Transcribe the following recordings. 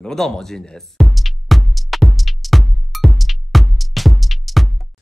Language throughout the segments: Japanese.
どうも、ジンです。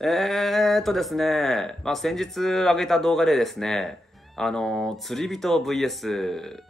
えーっとですね、まあ、先日上げた動画でですね、あの、釣り人 VS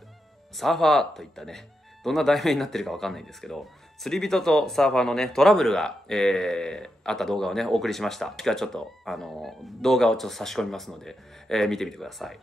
サーファーといったね、どんな題名になってるかわかんないんですけど、釣り人とサーファーのね、トラブルが、えー、あった動画をね、お送りしました。今日はちょっと、あの、動画をちょっと差し込みますので、えー見てみてください。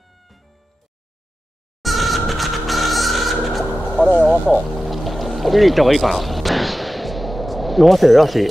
あれ弱そう見に行った方がいいかな弱せるらしい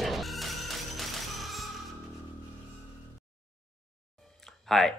はい。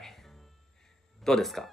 どうですか？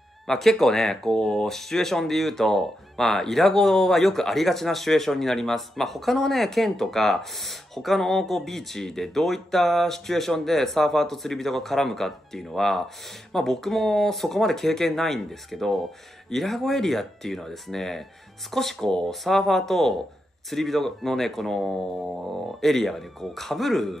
まあ結構ね、こう、シチュエーションで言うと、まあ、イラゴはよくありがちなシチュエーションになります。まあ他のね、県とか、他のこうビーチでどういったシチュエーションでサーファーと釣り人が絡むかっていうのは、まあ僕もそこまで経験ないんですけど、イラゴエリアっていうのはですね、少しこう、サーファーと釣り人のね、このエリアがね、こう被る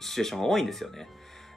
シチュエーションが多いんですよね。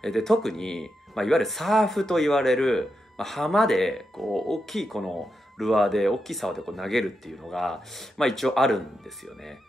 で、特に、まあ、いわゆるサーフと言われる、まあ、浜で、こう、大きいこのルアーで、大きい竿でこう投げるっていうのが、まあ一応あるんですよね。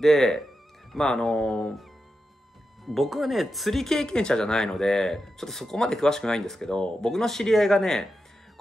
で、まああの、僕はね、釣り経験者じゃないので、ちょっとそこまで詳しくないんですけど、僕の知り合いがね、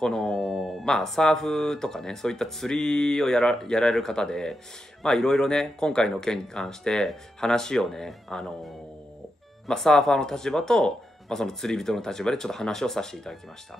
この、まあ、サーフとかね、そういった釣りをやらやられる方で、まあ、いろいろね、今回の件に関して話をね、あのまあ、サーファーの立場と、まあ、その釣り人の立場でちょっと話をさせていただきました。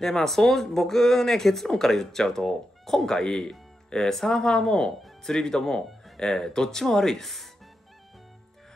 で、まあ、そう、僕ね、結論から言っちゃうと、今回、えーサーファーも釣り人も、えーどっちも悪いです。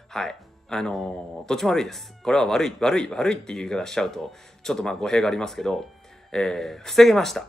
はい。あのーどっちも悪いです。これは悪い、悪い、悪いっていう言い方しちゃうと、ちょっとまあ語弊がありますけど、えー防げました。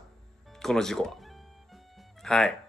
この事故は。はい。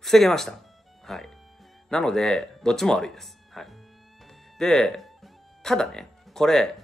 防げました。はい。なので、どっちも悪いです。はい。で、ただね、これ、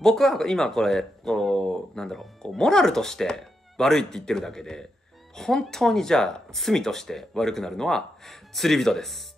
僕は今これ、こう、なんだろう、こうモラルとして悪いって言ってるだけで、本当にじゃあ罪として悪くなるのは釣り人です。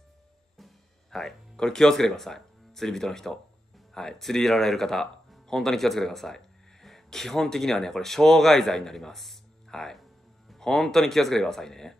はい。これ気をつけてください。釣り人の人。はい。釣りられる方、本当に気をつけてください。基本的にはね、これ傷害罪になります。はい。本当に気をつけてくださいね。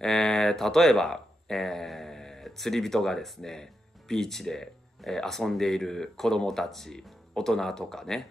えー、例えば、えー、釣り人がですね、ビーチで、えー遊んでいる子供たち、大人とかね、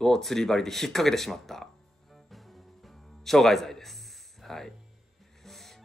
を釣り針で引っ掛けてしまった。傷害罪です。はい。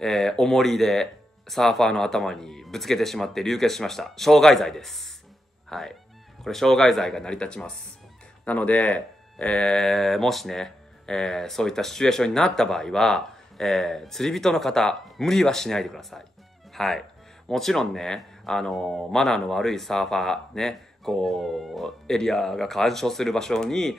えー、重りでサーファーの頭にぶつけてしまって流血しました。傷害罪です。はい。これ傷害罪が成り立ちます。なので、えーもしね、えーそういったシチュエーションになった場合は、えー釣り人の方、無理はしないでください。はい。もちろんね、あのマナーの悪いサーファー、ね、こう、エリアが干渉する場所に、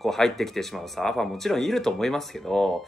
こう入ってきてしまうサーファーもちろんいると思いますけど、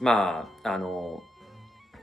まあ、あの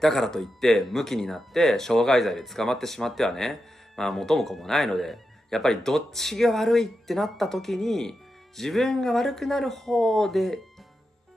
だからといって、向きになって、傷害罪で捕まってしまってはね、まあ、元も子もないので、やっぱりどっちが悪いってなった時に、自分が悪くなる方で、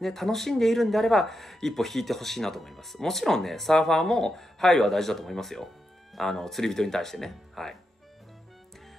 ね、楽しんでいるんであれば、一歩引いてほしいなと思います。もちろんね、サーファーも配慮は大事だと思いますよ。あの、釣り人に対してね。はい。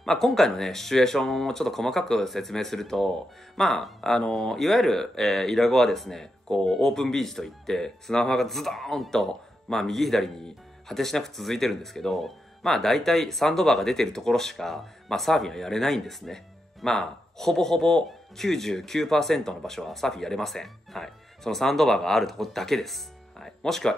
まあ、今回のね、シチュエーションをちょっと細かく説明すると、まあ、あの、いわゆる、えーイラゴはですね、こう、オープンビーチといって、砂浜がズドーンと、まあ、右左に果てしなく続いてるんですけど、まあ、大体サンドバーが出てるところしか、まあ、サーフィンはやれないんですね。まあ、ほぼほぼ99%の場所はサーフィンやれません。はい。そのサンドバーがあるとこだけです。はい。もしくは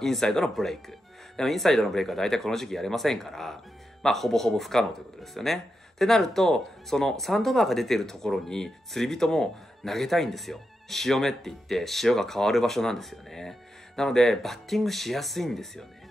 インサイドのブレイク。でもインサイドのブレイクは大体この時期やれませんから、まあ、ほぼほぼ不可能ということですよね。ってなると、そのサンドバーが出てるところに釣り人も投げたいんですよ。潮目って言って潮が変わる場所なんですよね。なので、バッティングしやすいんですよね。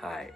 はい。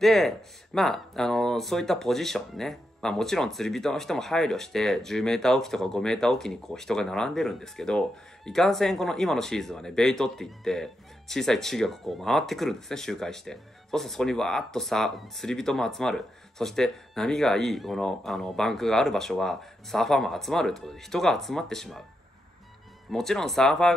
で、まあ、あのそういったポジションね。まあもちろん釣り人の人も配慮して10メーターおきとか5メーターおきにこう人が並んでるんですけど、いかんせんこの今のシーズンはね、ベイトって言って小さい稚魚がこう回ってくるんですね、周回して。そうするとそこにわーっとさ、釣り人も集まる。そして波がいいこのあのバンクがある場所はサーファーも集まるってことで人が集まってしまう。もちろんサーファー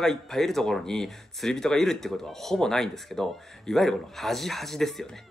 がいっぱいいるところに釣り人がいるってことはほぼないんですけど、いわゆるこの端端ですよね。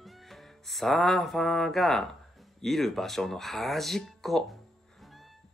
サーファーがいる場所の端っこ。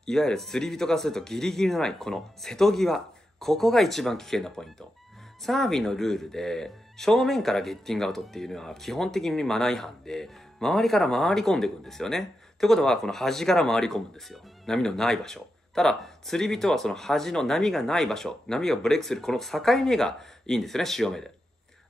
いわゆる釣り人からするとギリギリのないこの瀬戸際。ここが一番危険なポイント。サーフィのルールで正面からゲッティングアウトっていうのは基本的にマナー違反で周りから回り込んでいくんですよねということはこの端から回り込むんですよ波のない場所ただ釣り人はその端の波がない場所波がブレイクするこの境目がいいんですよね潮目で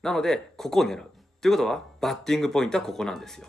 なのでここを狙うということはバッティングポイントはここなんですよ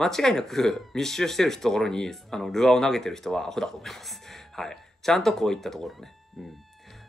間違いなく密集してるところにあのルアーを投げてる人はアホだと思います。はい。ちゃんとこういったところね。うん。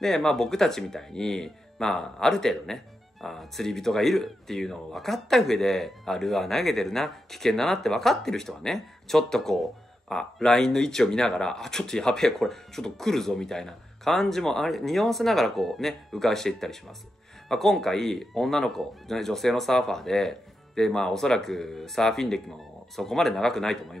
でまあ僕たちみたいにまあある程度ねあ釣り人がいるっていうのを分かった上であルアー投げてるな危険だなって分かってる人はねちょっとこうあラインの位置を見ながらあちょっとやべえこれちょっと来るぞみたいな感じもあれ匂わせながらこうね迂回していったりします、まあ、今回女の子女性のサーファーででまあおそらくサーフィン歴もそこまで長くないと思い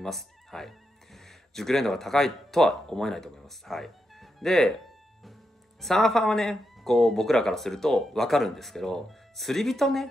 ます。はい。熟練度が高いとは思えないと思います。はい。でサーファーはねこう僕らからすると分かるんですけど釣り人ね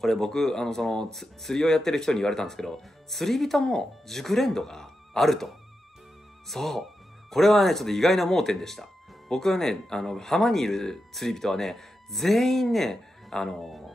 これ僕あのその釣りをやってる人に言われたんですけど釣り人も熟練度があると。そう。これはねちょっと意外な盲点でした。僕はねあの浜にいる釣り人はね全員ねあの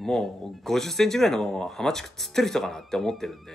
もう50センチぐらいの浜地区釣ってる人かなって思ってるんで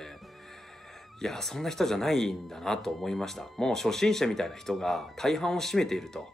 いやそんな人じゃないんだなと思いました。もう初心者みたいな人が大半を占めていると。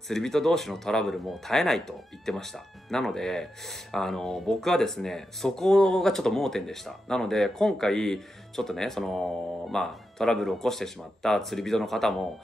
釣り人同士のトラブルも絶えないと言ってました。なのであの僕はですねそこがちょっと盲点でした。なので今回ちょっとねそのまあトラブルを起こしてしまった釣り人の方も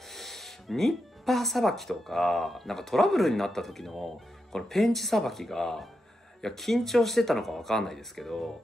ニッパーさばきとかなんかトラブルになった時のこのペンチさばきがいや緊張してたのか分かんないですけど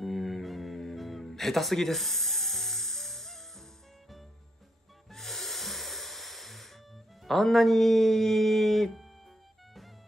うーん下手すぎです。あんなに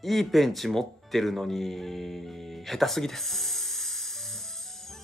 いいペンチ持ってるのに下手すぎです、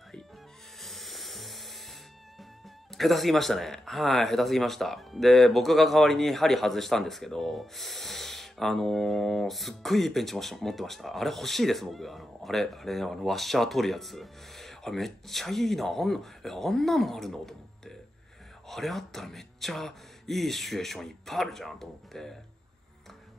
はい、下手すぎましたね。はい下手すぎました。で僕が代わりに針外したんですけどあのー、すっごいいいペンチも持ってました。あれ欲しいです僕。あのあれあれあのワッシャー取るやつ。あめっちゃいいな。あんなえあんなのあるの？と思って。あれあったらめっちゃいいシチュエーションいっぱいあるじゃんと思って。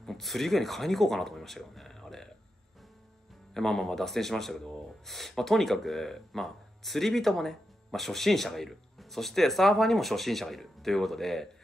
もう釣り具合に買いに行こうかなと思いましたけどねあれ。まあまあまあ脱線しましたけど、まあ、とにかくまあ釣り人もね、まあ、初心者がいる。そしてサーファーにも初心者がいる。ということで、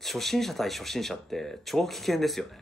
初心者対初心者って超危険ですよね。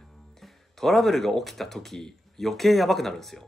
トラブルが起きた時余計やばくなるんですよ。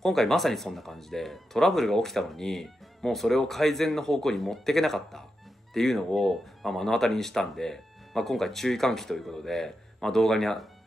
今回まさにそんな感じでトラブルが起きたのにもうそれを改善の方向に持っていけなかった。っていうのを、まあ、目の当たりにしたんで、まあ、今回注意喚起ということで、まあ、動画に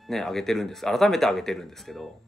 ね上げてるんです。改めて上げてるんですけど、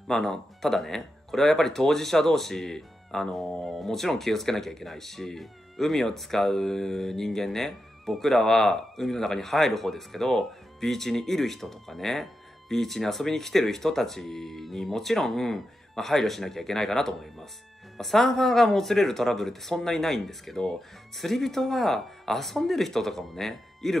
まあ、あのただねこれはやっぱり当事者同士あのもちろん気をつけなきゃいけないし海を使う人間ね僕らは海の中に入る方ですけどビーチにいる人とかねビーチに遊びに来てる人たちにもちろん、まあ、配慮しなきゃいけないかなと思います。サーファーがもつれるトラブルってそんなにないんですけど釣り人は遊んでる人とかもねいる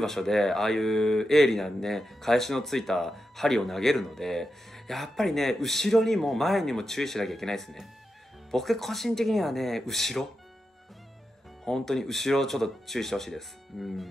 場所でああいう鋭利なね返しのついた針を投げるのでやっぱりね後ろにも前にも注意しなきゃいけないですね僕個人的にはね後ろ本当に後ろちょっと注意してほしいです。うん。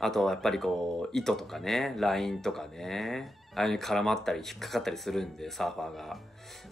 あとやっぱりこう糸とかねラインとかねああいうに絡まったり引っかかったりするんでサーファーが。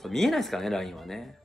見えないですからねラインはね。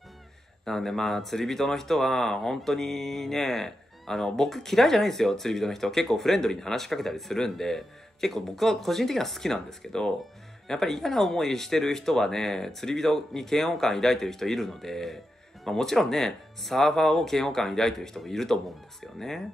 なのでまあ釣り人の人は本当にねあの僕嫌いじゃないんですよ釣り人の人。結構フレンドリーに話しかけたりするんで結構僕は個人的には好きなんですけどやっぱり嫌な思いしてる人はね釣り人に嫌悪感抱いてる人いるので、まあ、もちろんねサーファーを嫌悪感抱いてる人もいると思うんですよね。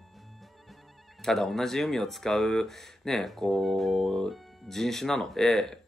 ただ同じ海を使うねこう人種なので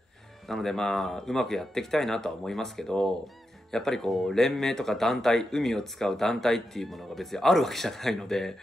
なのでまあうまくやっていきたいなとは思いますけどやっぱりこう連盟とか団体海を使う団体っていうものが別にあるわけじゃないので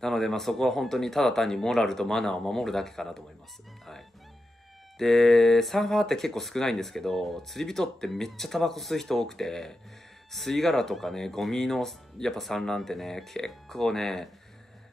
なのでまあそこは本当にただ単にモラルとマナーを守るだけかなと思います、はい、でサーファーって結構少ないんですけど釣り人ってめっちゃタバコ吸う人多くて吸い殻とかねゴミのやっぱ産卵ってね結構ね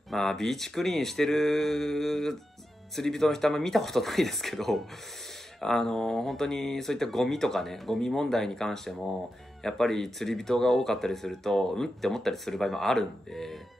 まあビーチクリーンしてる釣り人の人あんま見たことないですけど あの本当にそういったゴミとかねゴミ問題に関してもやっぱり釣り人が多かったりするとうんって思ったりする場合もあるんで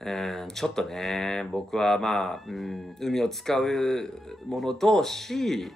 うん、ちょっとね、僕はまあ、うん、海を使う者同士、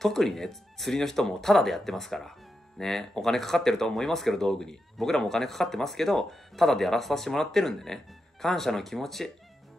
特にね、釣りの人もタダでやってますから。ね、お金かかってると思いますけど、道具に。僕らもお金かかってますけど、タダでやらさせてもらってるんでね、感謝の気持ち、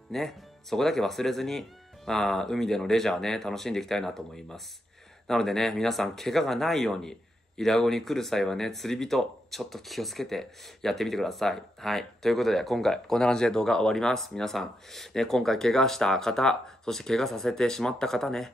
ね、そこだけ忘れずに、まあ、海でのレジャーね、楽しんでいきたいなと思います。なのでね、皆さん、怪我がないように、イラゴに来る際はね、釣り人、ちょっと気をつけてやってみてください。はい。ということで、今回、こんな感じで動画終わります。皆さん、ね、今回怪我した方、そして怪我させてしまった方ね、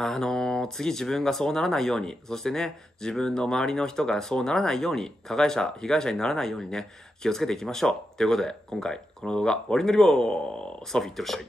あのー次自分がそうならないように、そしてね、自分の周りの人がそうならないように、加害者、被害者にならないようにね、気をつけていきましょう。ということで、今回、この動画終わりになります。サーフィーいってらっしゃ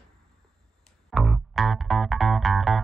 い。